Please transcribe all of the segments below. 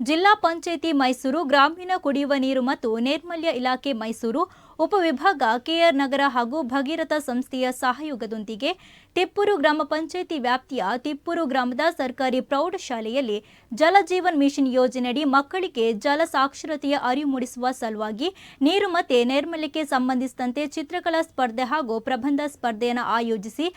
ಜಿಲ್ಲಾ ಪಂಚಾಯಿತಿ ಮೈಸೂರು, ಗ್ರಾಮೀಣ ಕುಡಿಯುವ ನೀರು ಮತ್ತು ನೈರ್ಮಲ್ಯ ಇಲಾಖೆ ಮೈಸೂರು ಉಪವಿಭಾಗ ಕೆಆರ್ ನಗರ ಹಾಗೂ ಭಗೀರಥ ಸಂಸ್ಥೆಯ ಸಹಯೋಗದೊಂದಿಗೆ ತಿಪ್ಪೂರು ಗ್ರಾಮ ಪಂಚಾಯಿತಿ ವ್ಯಾಪ್ತಿಯ ತಿಪ್ಪೂರು ಗ್ರಾಮದ ಸರ್ಕಾರಿ ಪ್ರೌಢಶಾಲೆಯಲ್ಲಿ ಜಲಜೀವನ್ ಮಿಷನ್ ಯೋಜನೆಯಡಿ ಮಕ್ಕಳಿಗೆ ಜಲ ಸಾಕ್ಷರತೆಯ ಅರಿವು ಮೂಡಿಸುವ ಸಲುವಾಗಿ ನೀರು ಮತ್ತು ನೈರ್ಮಲ್ಯಕ್ಕೆ ಸಂಬಂಧಿಸಿದಂತೆ ಚಿತ್ರಕಲಾ ಸ್ಪರ್ಧೆ ಹಾಗೂ ಪ್ರಬಂಧ ಸ್ಪರ್ಧೆಯನ್ನು ಆಯೋಜಿಸಿ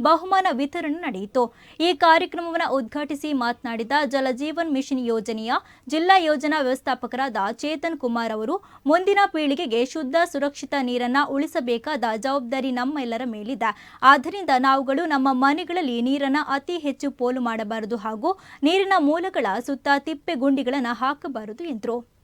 ಬಹುಮಾನ ವಿತರಣೆ ನಡೆಯಿತು. ಈ ಕಾರ್ಯಕ್ರಮವನ್ನು ಉದ್ಘಾಟಿಸಿ ಮಾತನಾಡಿದ ಜಲಜೀವನ್ ಮಿಷನ್ ಯೋಜನೆಯ ಜಿಲ್ಲಾ ಯೋಜನಾ ವ್ಯವಸ್ಥಾಪಕರಾದ ಚೇತನ್ ಕುಮಾರ್ ಅವರು ಮುಂದಿನ ಪೀಳಿಗೆಗೆ ಶುದ್ಧ ಸುರಕ್ಷಿತ ನೀರನ್ನು ಉಳಿಸಬೇಕಾದ ಜವಾಬ್ದಾರಿ ನಮ್ಮೆಲ್ಲರ ಮೇಲಿದೆ. ಆದ್ದರಿಂದ ನಾವುಗಳು ನಮ್ಮ ಮನೆಗಳಲ್ಲಿ ನೀರನ್ನು ಅತಿ ಹೆಚ್ಚು ಪೋಲು ಮಾಡಬಾರದು ಹಾಗೂ ನೀರಿನ ಮೂಲಗಳ ಸುತ್ತ ತಿಪ್ಪೆ ಗುಂಡಿಗಳನ್ನು ಹಾಕಬಾರದು ಎಂದರು.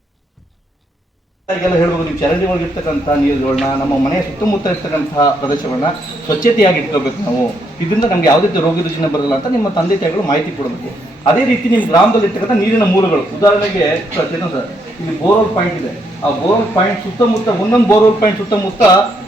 ಎಲ್ಲ ಹೇಳ್ಬೋದು, ನೀವು ಚರಂಡಿ ಒಳಗೆ ಇರ್ತಕ್ಕಂಥ ನೀರುಗಳನ್ನ, ನಮ್ಮ ಮನೆಯ ಸುತ್ತಮುತ್ತ ಇರ್ತಕ್ಕಂತಹ ಪ್ರದೇಶಗಳನ್ನ ಸ್ವಚ್ಛತೆಯಾಗಿ ಇಟ್ಕೋಬೇಕು ನಾವು. ಇದರಿಂದ ನಮ್ಗೆ ಯಾವುದೇ ರೀತಿ ರೋಗ ರುಜಿನ ಬರಲ್ಲ ಅಂತ ನಿಮ್ಮ ತಂದೆ ತಾಯಿಗಳು ಮಾಹಿತಿ ಕೊಡಬೇಕು. ಅದೇ ರೀತಿ ನಿಮ್ಮ ಗ್ರಾಮದಲ್ಲಿ ಇರ್ತಕ್ಕಂಥ ನೀರಿನ ಮೂಲಗಳು. ಉದಾಹರಣೆಗೆ ಇಲ್ಲಿ ಬೋರ್ವೆಲ್ ಪಾಯಿಂಟ್ ಇದೆ. ಆ ಬೋರ್ವೆಲ್ ಪಾಯಿಂಟ್ ಸುತ್ತಮುತ್ತ, ಒಂದೊಂದು ಬೋರ್ವೆಲ್ ಪಾಯಿಂಟ್ ಸುತ್ತಮುತ್ತ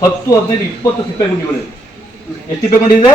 ಹತ್ತು, ಹದಿನೈದು, ಇಪ್ಪತ್ತು ತಿಪ್ಪೆಗುಂಡಿಗಳಿವೆ ಎಷ್ಟು ತಿಪ್ಪೆಗುಂಡಿದೆ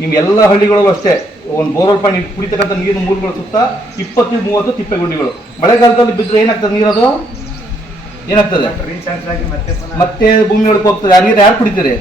ನಿಮ್ಮ ಎಲ್ಲ ಹಳ್ಳಿಗಳಲ್ಲೂ ಅಷ್ಟೇ. ಒಂದು ಬೋರ್ವೆಲ್ ಪಾಯಿಂಟ್ ಕುಡಿತಕ್ಕಂಥ ನೀರಿನ ಮೂಲಗಳ ಸುತ್ತ ಇಪ್ಪತ್ತು, ಮೂವತ್ತು ತಿಪ್ಪೆಗುಂಡಿಗಳು. ಮಳೆಗಾಲದಲ್ಲಿ ಬಿದ್ದರೆ ಏನಾಗ್ತದೆ ನೀರದು? ಏನಾಗ್ತದೆ? ಮತ್ತೆ ಭೂಮಿ ಒಳಗೆ ಹೋಗ್ತದೆ. ಆ ನೀರು ಯಾರು ಕುಡಿತಾರೆ?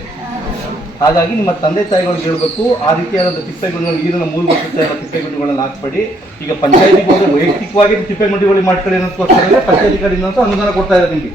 ಹಾಗಾಗಿ ನಿಮ್ಮ ತಂದೆ ತಾಯಿಗಳಿಗೆ ಹೇಳ್ಬೇಕು ಆ ರೀತಿಯಾದ ತಿಪ್ಪೆಗುಂಡಿಗಳು ನೀರನ್ನು ಮೂರು ವರ್ಷದ ತಿಪ್ಪೆ ತಿಪ್ಪೆಗುಂಡಿಗಳನ್ನ ಹಾಕ್ಬೇಡಿ. ಈಗ ಪಂಚಾಯತಿಗೆ ಹೋದ್ರೆ ವೈಯಕ್ತಿಕವಾಗಿ ತಿಪ್ಪೆಗುಂಡಿಗಳು ಮಾಡ್ಕೊಳ್ಳಿ ಅನ್ನೋದಕ್ಕೋಸ್ಕರ ಪಂಚಾಯತಿ ಕಡೆಯಿಂದ ಅನುದಾನ ಕೊಡ್ತಾ ಇದ್ದಾರೆ ನಿಮಗೆ.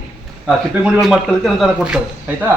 ಆ ತಿಪ್ಪೆಗುಂಡಿಗಳು ಮಾಡ್ಕೊಳ್ಳೋಕೆ ಅನುದಾನ ಕೊಡ್ತಾರೆ. ಆಯ್ತಾ?